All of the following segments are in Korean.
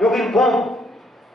여긴 봄,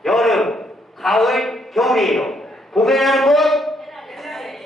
여름, 가을, 겨울이에요. 나는 꽃,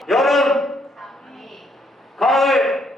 여름, 가을,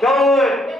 겨울.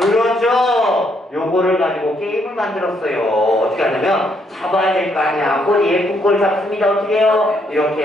그렇죠. 요거를 가지고 게임을 만들었어요. 어떻게 하냐면 잡아야 될 거 아니야. 꽃 예쁜 꼴 잡습니다. 어떻게 해요? 이렇게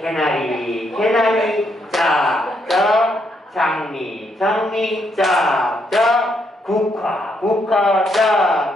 개나리, 개나리, 짝짝, 장미, 장미, 짝짝, 국화, 국화, 짝짝,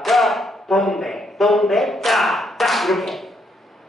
동백, 동백, 짝짝 이렇게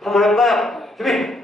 한번 해볼까요? 준비.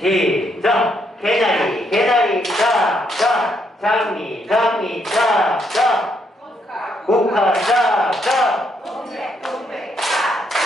시작! 개나리, 자, 자, 장미, 장미, 자, 자, 국화, 자, 자.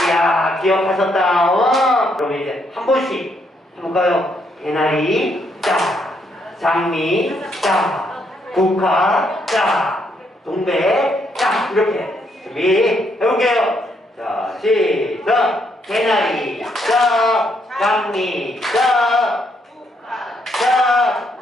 이야, 기억하셨다. 어? 그러면 이제 한 번씩 해볼까요? 개나리, 자, 장미, 자, 국화, 자, 동백, 자, 이렇게 준비 해볼게요. 자, 시작! 개나리, 자, 장미, 자, 자,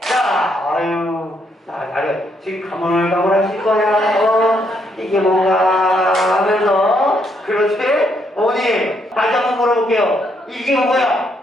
자, 아유, 나 잘해. 지금 가물가물 하실 거야. 어, 이게 뭔가 하면서, 그렇지? 어머니, 다시 한번 물어볼게요. 이게 뭐야?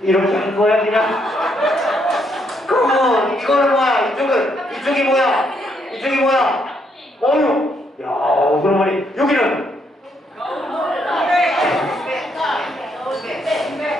이렇게 한 거야, 그냥? 그러면 이거는 뭐야? 이쪽은, 이쪽이 뭐야? 이쪽이 뭐야? 어휴, 야, 그러머니, 여기는,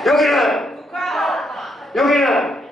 여기는, 여기는,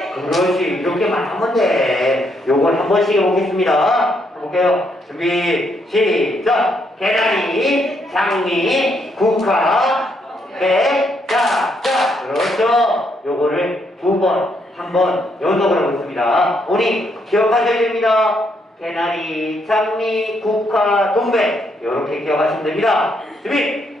그렇지 이렇게만 하면 돼 요걸 한 번씩 해보겠습니다. 해볼게요. 준비 시작. 계란이 장미 국화 백자자. 그렇죠. 요거를 두 번 한 번 연속을 하고 있습니다. 오니 기억하셔야 됩니다 개나리 장미 국화 동백. 이렇게 기억하시면 됩니다. 준비!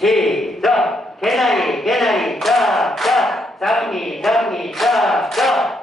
시작! 개나리 개나리 자 자. 장미 장미 자 자.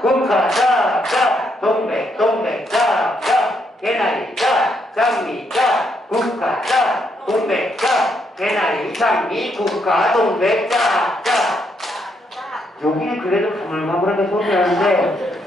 국화 자 자. 동백 동백 자 자. 개나리 자. 장미 자. 국화 자. 동백 자. 개나리 장미 국화 동백 자 자. 여기는 그래도 가물가물하게 소리하는데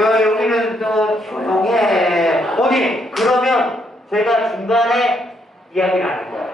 야, 여기는 또 조용해. 어머니, 그러면 제가 중간에 이야기를 안 할 거야.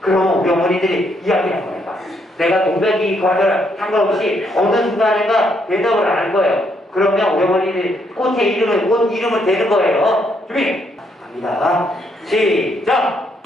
그러면 우리 어머니들이 이야기를 한번 해봐. 내가 동백이 과자를 상관없이 어느 순간인가 대답을 안 할 거예요. 그러면 우리 어머니들이 꽃의 이름을, 꽃 이름을 대는 거예요. 준비! 갑니다. 시작!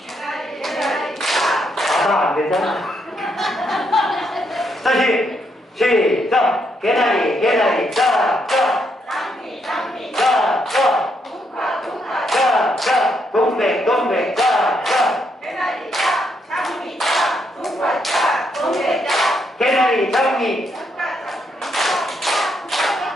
아마 안 되잖아. 다시 시작! 개나리, 개나리, 짜, 짜! 자, 자, 자, 자, 동백, 동백, 자, 자, 개나리, 장미.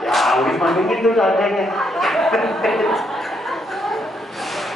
야, 우리 선생님들도 안 되네.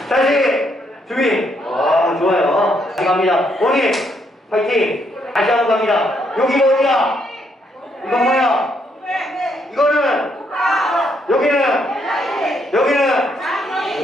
다시 준비. 와, 좋아요. 다시 갑니다. 오니 파이팅. 다시 한번 갑니다. 여기 어디야? 이건 뭐야? 이거는 여기는 여기는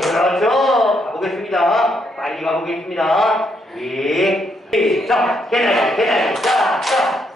그렇죠. 가보겠습니다. 빨리 가보겠습니다. 위, 시작. 개나리, 개나리, 자, 자,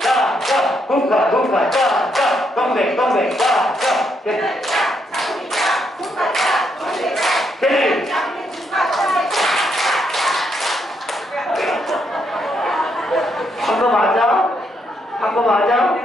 자, 자, 국화, 국화, 자, 자, 동백, 동백, 자, 자, 개나리, 개나리. 한거 맞아? 한 거 맞아?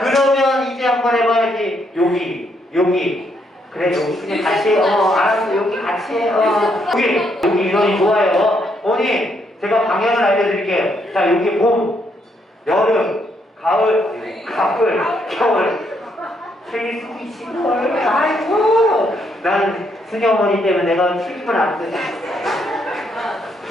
그러면 이제 한번 해봐야지. 여기, 여기. 그래, 여기 그냥 같이 해. 어, 알았어. 여기 같이 해. 어. 여기, 여기 인원이 좋아요. 어머니, 제가 방향을 알려드릴게요. 자, 여기 봄, 여름, 가을, 가을, 겨울. 생일 수고 있을걸. 아이고. 난 승희 어머니 때문에 내가 출입을 안 돼.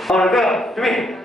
오늘 그 준비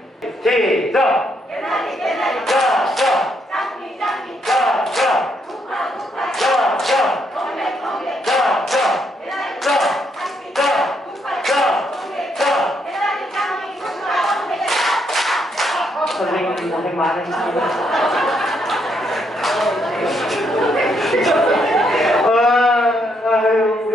시작.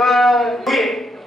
아, 우리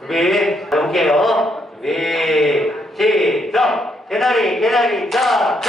준비 해볼게요. 준비 시작. 개나리 자 자.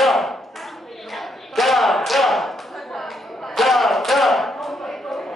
자, 자, 자, 자, 자,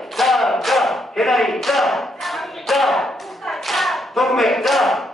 자, 자, 개다리, 자, 자, 동맥, 자.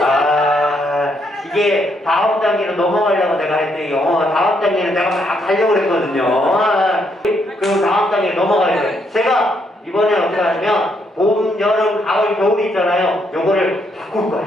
아, 이게 다음 단계로 넘어가려고 내가 했더니, 어, 다음 단계는 내가 막 가려고 그랬거든요. 아, 그 다음 단계로 넘어가야 돼. 제가 이번에 어떻게 하냐면, 봄, 여름, 가을, 겨울 있잖아요. 요거를 바꿀 거야.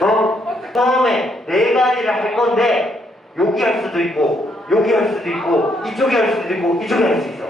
어? 처음에 네 가지를 할 건데, 여기 할 수도 있고, 여기 할 수도 있고, 이쪽에 할 수도 있고, 이쪽에 할 수 있어.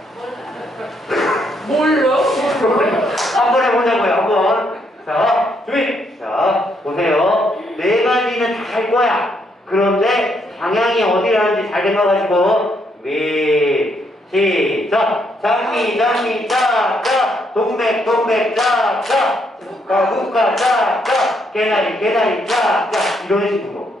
몰라? 한번 해보자고요, 한번. 자, 준비. 자, 보세요. 네 가지는 다 할 거야. 그런데 방향이 어디라는지 잘 생각하시고, 미, 시작. 장미, 장미, 짜, 짜. 동백, 동백, 짜, 짜. 국가, 국가, 짜, 짜. 개나리, 개나리, 짜, 짜. 이런 식으로.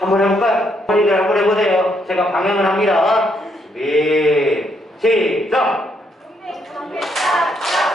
한번 해볼까요? 머리들 한번 해보세요. 제가 방향을 합니다. 미, 시작.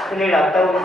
큰일 났다고.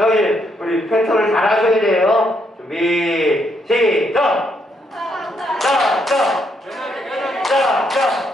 여기 우리 패턴을 잘 하셔야 돼요. 준비, 시작! 자, 자! 자, 자!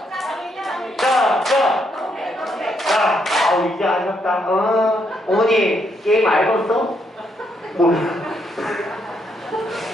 이제 아셨다. 어, 어머니, 게임 알겠어? 몰라.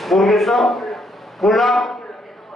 모르겠어? 몰라?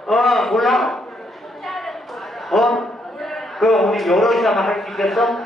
어, 몰라? 어? 그 우리 여럿이 하면 할수 있겠어?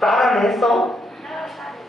따라는 했어?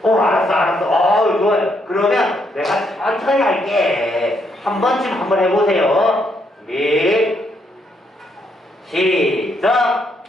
어 알았어 알았어. 어 좋아요 그러면 내가 천천히 할게. 한 번쯤 한번 해보세요. 준비. 시작.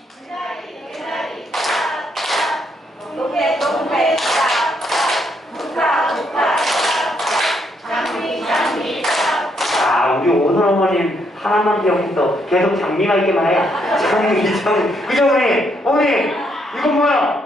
아 우리 오선 어머님 하나만 기억해서 계속 장미가 있게만 해 장미 장미. 그죠 어머니 어머니 이건 뭐야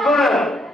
이거는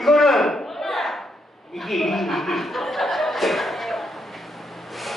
이거는 이게 이게 이게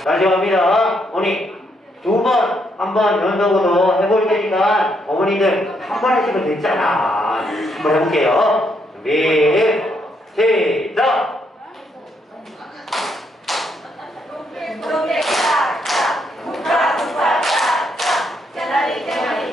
다시 갑니다. 어머니 두 번 한 번 연속으로 해볼 테니까 어머니들 한 번 하시면 됐잖아. 한번 해볼게요. 준비 시작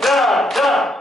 자, 자.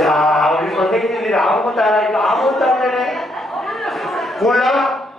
야, 우리 선생님들이 아무것도 안 하니까 아무것도 안 되네. 몰라?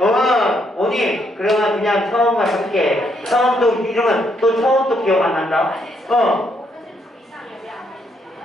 어, 언니, 그러면 그냥 처음만 할게. 처음 또 이러면 또 처음 또 기억 안 난다. 어.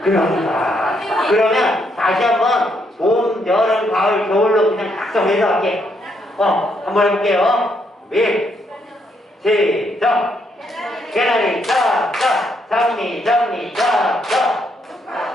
그러니까. 그러면 다시 한번 봄, 여름, 가을, 겨울로 그냥 딱 정해서 할게. 어, 한번 해볼게요. 준비, 시작. 계란이 짜, 짜. 장미, 장미, 짜, 짜.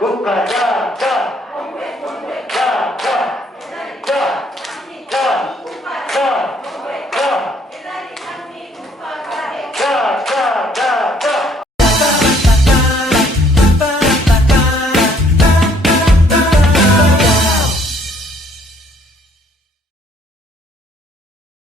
Vamos pra cá. Tá?